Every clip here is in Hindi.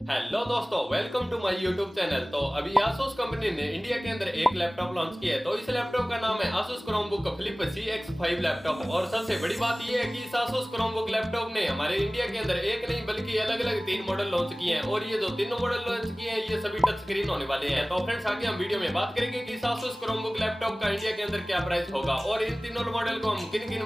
हेलो दोस्तों welcome to my YouTube channel तो अभी आसूस कंपनी ने इंडिया के अंदर एक लैपटॉप लॉन्च किया है। तो इस लैपटॉप का नाम है Asus Chromebook flip C X five laptop और सबसे बड़ी बात यह है कि इस आसूस क्रोमबुक लैपटॉप ने हमारे इंडिया के अंदर एक नहीं, बल्कि अलग अलग तीन मॉडल लॉन्च किए हैं। और ये जो तीनों मॉडल लॉन्च किए हैं, ये सभी टच स्क्रीन होने वाले हैं। तो फ्रेंड्स आगे हम वीडियो में बात करेंगे कि आसूस क्रोमबुक लैपटॉप का इंडिया के अंदर क्या प्राइस होगा। और इन तीनों मॉडल को हम किन किन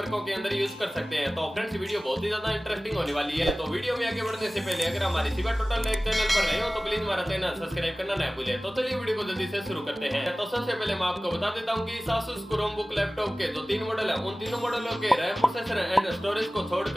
वर्कों के अंदर यूज़ कर सकते हैं। तो फ्रेंड्स वीडियो बहुत ही ज़्यादा इंटरेस्टिंग होने वाली है। तो वीडियो में आगे बढ़ने से पहले अगर हमारी सिवा टोटल एक चैनल पर रहे हो तो प्लीज़ हमारा चैनल सब्सक्राइब करना ना भूले। तो चलिए वीडियो को जल्दी से शुरू करते हैं। तो सबसे पहले मैं आपको बता देता हूँ की सासुस क्रोमबुक लैपटॉप के जो तीन मॉडल है, उन तीनों मॉडलों के रैम प्रोसेसर एंड स्टोरेज को और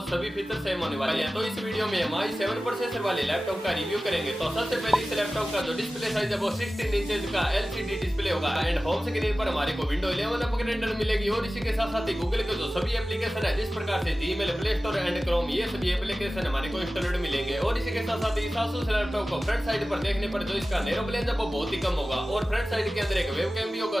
सभी फीचर सेम होने वाले हैं। तो इस वीडियो में हम आई सेवन प्रोसेसर वाले लैपटॉप का रिव्यू करेंगे। तो सबसे पहले इस लैपटॉप का जो डिस्प्ले साइज़ है वो सिक्सटीन इंचेज का एलसीडी डिस्प्ले होगा। एंड होम स्क्रीन पर हमारे को विंडो इलेवन अपग्रेडर मिलेगी और इसी के साथ साथ ही गूगल के जो सभी एप्लीकेशन है, जिस प्रकार से Gmail play store and Chrome ये सभी एप्लीकेशन हमारे को इंस्टॉलेड मिलेंगे। और इसी के साथ साथ इस Asus लैपटॉप को फ्रंट साइड पर देखने पर जो इसका नेरो प्लेन है, वो बहुत ही कम होगा। और फ्रंट साइड के अंदर एक वेबकैम भी होगा,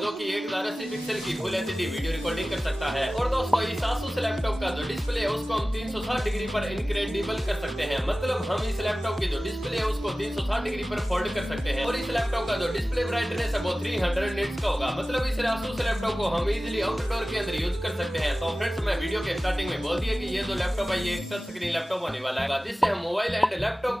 जो कि एक हज़ार अस्सी पिक्सल की फुल एचडी वीडियो रिकॉर्डिंग कर सकता है। और दोस्तों, इस Asus लैपटॉप का जो डिस्प्ले है, उसको हम 360 डिग्री पर इनक्रेडिबल कर सकते हैं। मतलब हम इस लैपटॉप की जो डिस्प्ले है, उसको 360 डिग्री पर फोल्ड कर सकते हैं। और इस लैपटॉप का जो डिस्प्ले ब्राइटनेस है, वो 300 निट्स का होगा। मतलब इस Asus लैपटॉप को हम इजीली आउटडोर के अंदर यूज़ कर सकते हैं। तो फ्रेंड्स मैं वीडियो के स्टार्टिंग में बोल दिया कि ये जो लैपटॉप है, ये एक टच स्क्रीन लैपटॉप होने वाला है। जिससे हम मोबाइल एंड लैपटॉप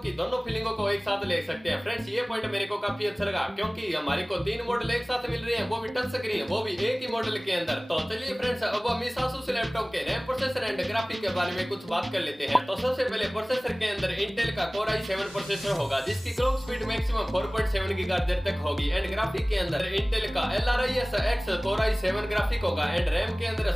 की दोनों फीलिंगों को एक साथ ले सकते हैं। फ्रेंड्स ये पॉइंट मेरे को काफ़ी अच्छा लगा, क्योंकि हमारे को तीन मॉडल एक साथ मिल रहे हैं, वो भी टच स्क्रीन वो भी एक ही मॉडल के अंदर। तो चलिए फ्रेंड्स अब हम इस लैपटॉप के रैम प्रोसेसर एंड ग्राफिक के बारे में कुछ बात कर लेते हैं। तो सबसे पहले प्रोसेसर के अंदर इंटेल का Core i7 प्रोसेसर होगा, जिसकी क्लॉक स्पीड मैक्सिमम 4.7 गीगाहर्ट्ज तक होगी। एंड ग्राफिक के अंदर इंटेल का L R I S X X Core i7 graphic होगा। एंड रैम के अंदर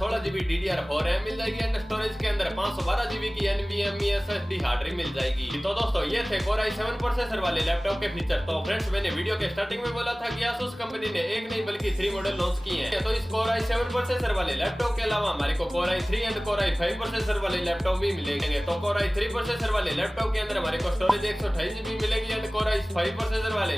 16GB DDR4 रैम मिल जाएगी। एंड स्टोरेज के अंदर 512GB की NVMe SSD हार्ड ड्राइव मिल जाएगी। तो दोस्तों, ये थे Core i7 प्रोसेसर वाले लैपटॉप के फीचर तो फ्रेंड्स मैंने वीडियो के स्टार्टिंग में बोला था कि Asus कंपनी ने एक नहीं, बल्कि थ्री मॉडल लॉन्च किए हैं। तो इस Core i7 प्रोसेसर वाले लैपटॉप के अलावा हमारे को Core i3 and Core i5 processor वाले लैपटॉप भी मिलेंगे। तो Core i3 प्रोसेसर वाले लैपटॉप के अंदर हमारे को स्टोरेज एक जीबी मिलेगी एंड Core i5 प्रोसेसर वाले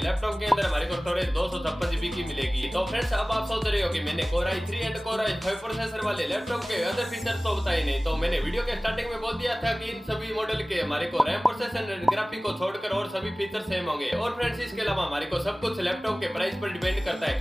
लैपटॉप के अंदर हमारे को स्टोरेज दो जीबी की मिलेगी। तो फ्रेंड्स अब आप सोच रहे हो कि मैंने Core i3 and Core i5 processor वाले लैपटॉप के अदर फीचर तो बताए नहीं। तो मैंने वीडियो के स्टार्टिंग में बोल दिया था कि इन सभी मॉडल के हमारे को रैम प्रोसेसर एंड ग्राफिक को छोड़कर और सभी फीचर सेम होंगे। और फ्रेंड्स इसके अलावा हमारे को सब कुछ लैपटॉप के प्राइस पर डिपेंड करता है।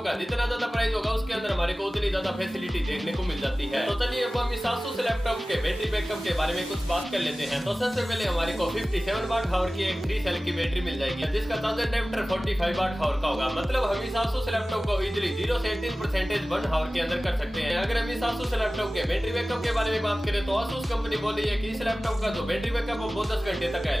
का जितना ज़्यादा प्राइस होगा, उसके अंदर हमारे को उतनी ज़्यादा फैसिलिटी देखने को मिल जाती है। तो चलिए, अब हम इस Asus लैपटॉप के बैटरी बैकअप के बारे में कुछ बात कर लेते हैं। तो सबसे पहले हमारे को 57 वाट हावर की एक थ्री सेल की बैटरी मिल जाएगी जिसका चार्जर टेम्पर 45 वाट हावर का होगा। मतलब हम इस Asus लैपटॉप को इजिली 0 से 18 परसेंटेज वन हावर के अंदर कर सकते हैं। अगर हम इस Asus लैपटॉप के बैटरी बैकअप के बारे में बात करें तो Asus कंपनी बोल रही है कि इस लैपटॉप का जो बैटरी बैकअप वो 10 घंटे तक है।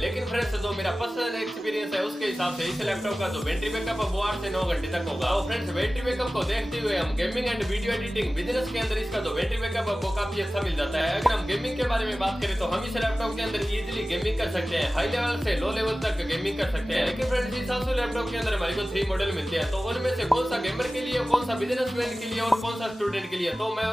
लेकिन फ्रेंड्स जो मेरा पर्सनल एक्सपीरियंस है, उसके हिसाब से इस लैपटॉप का जो बैटरी बैकअप है, वो आठ से नौ घंटे तक होगा। और फ्रेंड्स बैटरी बैकअप को देखते हुए हम gaming and video editing business के अंदर इसका जो बैटरी बैकअप है, वो काफ़ी अच्छा मिल जाता है। अगर हम गेमिंग के बारे में बात करें तो हम इस लैपटॉप के अंदर इजीली गेमिंग कर सकते हैं। हाई लेवल से लो लेवल तक गेमिंग कर सकते हैं। लेकिन फ्रेंड्स इस Asus लैपटॉप के अंदर हमारे को थ्री मॉडल मिलते हैं। तो उनमें से कौन सा गेमर के लिए, कौन सा बिजनेसमैन के लिए और कौन सा स्टूडेंट के लिए? तो मैं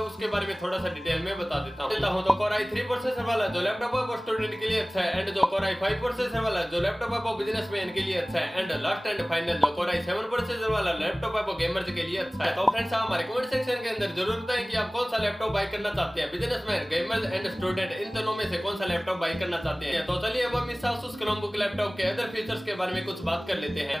उसके बारे में थोड़ा सा डिटेल में बता देता हूँ। हूँ तो Core i3 प्रोसेसर वाला जो लैपटॉप है, वो स्टूडेंट के लिए अच्छा है। एंड जो Core i5 प्रोसेसर वाला जो लैपटॉप है, वो बिजनेसमैन के लिए अच्छा है। एंड लास्ट एंड फाइनल जो Core i7 प्रोसेसर वाला लैपटॉप है, वो गेमर्स के लिए अच्छा है। तो फ्रेंड्स आप हमारे कमेंट सेक्शन के अंदर ज़रूर बताएँ कि आप कौन सा लैपटॉप बाय करना चाहते हैं। बिजनेसमैन गेमर्स एंड स्टूडेंट इन दोनों में से कौन सा लैपटॉप बाय करना चाहते हैं? तो चलिए अब हम इस Asus Chromebook लैपटॉप के अदर फीचर्स के बारे में कुछ बात कर लेते हैं।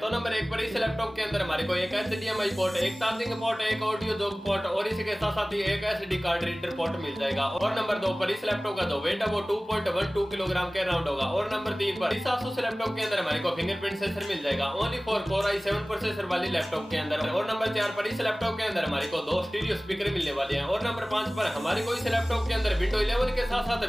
तो नंबर एक पर इस लैपटॉप के अंदर हमारे को एक HDMI पोर्ट एक चार्जिंग पोर्ट एक ऑडियो जोक पोर्ट और इसी के साथ साथ ही एक SD कार्ड रीडर पोर्ट मिल जाएगा। और नंबर दो पर इस लैपटॉप का जो वेट है वो 2.12 किलोग्राम के अराउंड होगा। और नंबर तीन पर इस Asus लैपटॉप के अंदर हमारे को फिंगरप्रिंट सेंसर मिल जाएगा। Only for Core i7 processor वाली लैपटॉप के अंदर। और नंबर चार पर इस लैपटॉप के अंदर हमारे को दो स्टीरियो स्पीकर मिलने वाले हैं। और नंबर पाँच पर हमारे को इस लैपटॉप के अंदर विंडो 11 के साथ साथ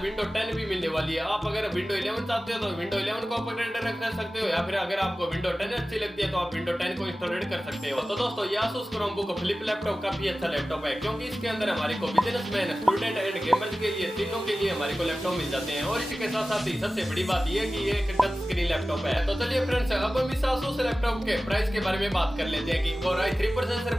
विंडो 10 भी मिलने वाली है। आप अगर विंडो 11 चाहते हो तो विंडो 11 को अपग्रेड रख सकते हो, या फिर अगर आपको विंडो 10 अच्छी लगती है तो आप विंडो 10 को इंस्टॉल कर सकते हो। तो दोस्तों ये Asus Chromebook फ्लिप लैपटॉप काफ़ी अच्छा लैपटॉप है, क्योंकि इसके अंदर हमारे को बिजनेसमैन स्टूडेंट एंड गेमर्स के लिए, तीनों के लिए हमारे को लैपटॉप मिल जाते हैं। और इसके साथ साथ ही सबसे बड़ी बात ये कि एक टच स्क्रीन लैपटॉप है। तो चलिए फ्रेंड्स अब हम इस लैपटॉप के प्राइस के बारे में बात कर लेते हैं कि Core i3 प्रोसेसर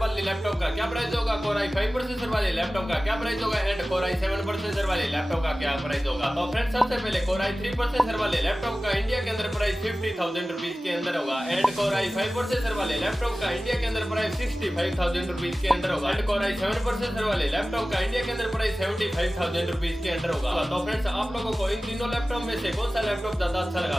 वाले लैपटॉप का क्या प्राइस होगा Core i5 प्रोसेसर वाले लैपटॉप का क्या प्राइस होगा एंड Core i7 प्रोसेसर वाले लैपटॉप का क्या प्राइस होगा तो फ्रेंड्स सबसे पहले Core i3 प्रोसेसर वाले लैपटॉप का इंडिया के अंदर प्राइस फिफ्टी थाउज़ेंड रुपीज़ के अंदर होगा। एंड Core i5 प्रोसेसर वाले लैपटॉप का इंडिया के अंदर price sixty five thousand rupees के अंदर होगा। एंड Core i7 प्रोसेसर वाले लैपटॉप का इंडिया के अंदर price seventy five thousand rupees के अंदर होगा। तो फ्रेंड्स आप लोगों को इन तीनों लैपटॉप में से कौन सा लैपटॉप ज़्यादा अच्छा लगा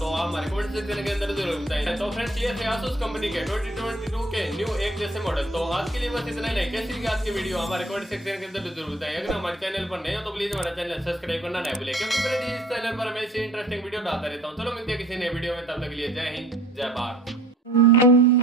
तो आप हमारे कमेंट सेक्शन के अंदर ज़रूर बताएँ। तो फ्रेंड्स ये थे आसूस कंपनी के 2022 के न्यू एक जैसे मॉडल तो आज के लिए बस इतना ही कैसी लगी आज की वीडियो? हमारे कमेंट सेक्शन के अंदर ज़रूर बताएँ अगर हमारे चैनल पर नए हो तो प्लीज़ हमारा चैनल सब्सक्राइब करना ना भूलें, क्योंकि मेरे इस चैनल पर हमेशा इंटरेस्टिंग वीडियो डालता रहता हूँ। चलो मिलते हैं किसी नए वीडियो में। तब तक के लिए जय हिंद, जय भारत।